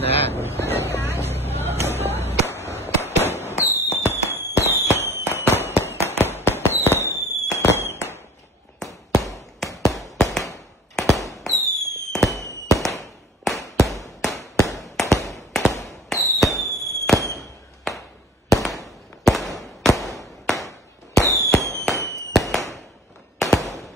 你是